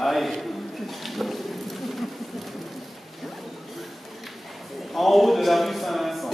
Aïe. En haut de la rue Saint-Vincent.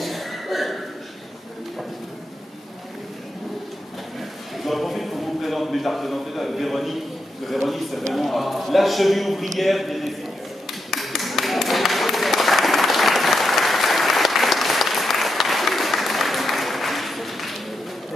Je dois profiter pour vous présenter, mais t'as présenté là, Véronique, Véronique c'est vraiment la cheville ouvrière des études.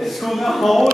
Est-ce qu'on a en haut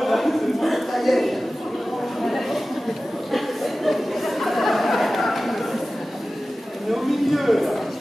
milieu.